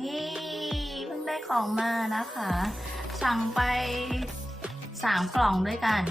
นี่เพิ่งได้ของมานะคะ สั่งไปสามกล่องด้วยกัน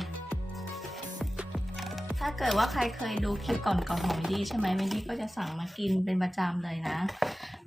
ถ้าเกิดว่าใครเคยดูคลิปก่อนก่อนของวิดี้ใช่ไหมวินดี้ก็จะสั่งมากินเป็นประจำเลยนะ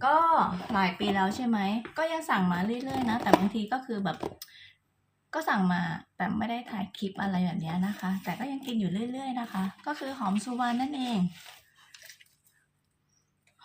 ก็หลายปีแล้วใช่ไหม ก็ยังสั่งมาเรื่อยๆนะ แต่บางทีก็คือแบบก็สั่งมาแต่ไม่ได้ถ่ายคลิปอะไรแบบนี้นะคะ แต่ก็ยังกินอยู่เรื่อย ๆ นะคะ ก็คือหอมสุวรรณนั่นเอง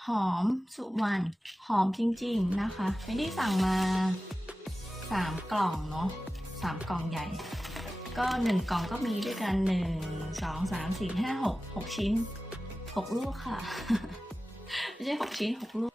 หอมสุวรรณหอมจริงๆนะคะไม่ได้สั่งมาสามกล่องเนาะสามกล่องใหญ่ ก็หนึ่งกล่องก็มีด้วยกันหนึ่งสองสามสี่ห้าหกหกชิ้นหกลูกค่ะ ไม่ใช่หกชิ้นหกลูก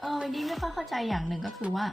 เออเวนดี้ไม่ค่อยเข้าใจอย่างหนึ่งก็คือว่า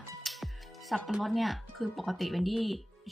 สับปะรดเนี่ย คือปกติเวนดี้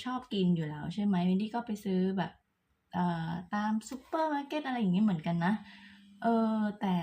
ชอบกินอยู่แล้วใช่ไหมเวนดี้ก็ไปซื้อแบบตามซูเปอร์มาร์เก็ตอะไรอย่างเงี้ยเหมือนกันนะ เออแต่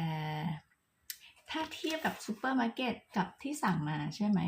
ถ้าเทียบกับซูเปอร์มาร์เก็ตกับที่สั่งมาใช่ไหม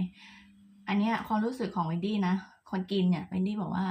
อันเนี้ยความรู้สึกของเวนดี้นะ คนกินเนี่ยเวนดี้บอกว่า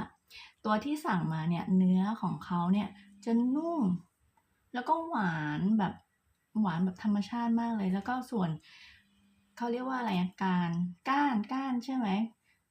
ตัวที่สั่งมาเนี่ยเนื้อของเขาเนี่ยจะนุ่ม แล้วก็หวานแบบหวานแบบธรรมชาติมากเลย แล้วก็ส่วนเขาเรียกว่าอะไรอะการก้านก้านใช่ไหม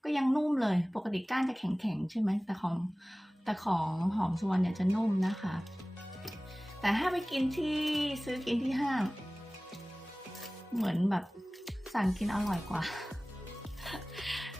ก็ยังนุ่มเลย ปกติก้านจะแข็งๆใช่ไหมแต่ของแต่ของหอมสวรรณเนี่ยจะนุ่มนะคะ แต่ถ้าไปกินที่ซื้อกินที่ห้าง เหมือนแบบสั่งกินอร่อยกว่า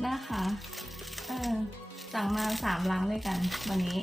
นะคะ เออสั่งมาสามลังด้วยกัน วันนี้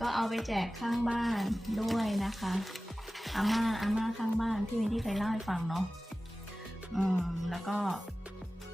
ก็เอาไปแจกข้างบ้านด้วยนะคะอาม่าอาม่าข้างบ้านที่วินที่เคยเล่าให้ฟังเนาะอืมแล้วก็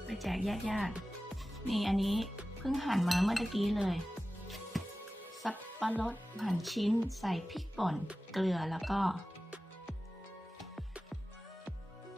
ไปแจกญาติญาติๆนี่อันนี้เพิ่งหั่นมาเมื่อกี้เลย สับปะรดหั่นชิ้นใส่พริกป่นเกลือแล้วก็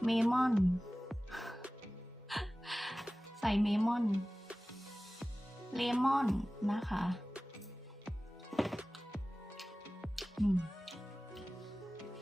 เมมอน ใส่เมมอน เลมอนนะคะ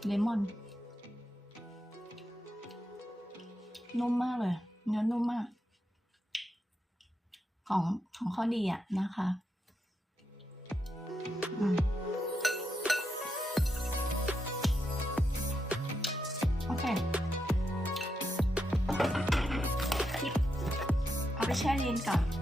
เลมอน นุ่มมากเลย เนื้อนุ่มมาก ของของข้อดีอะนะคะ อืม แช่เย็นก่อน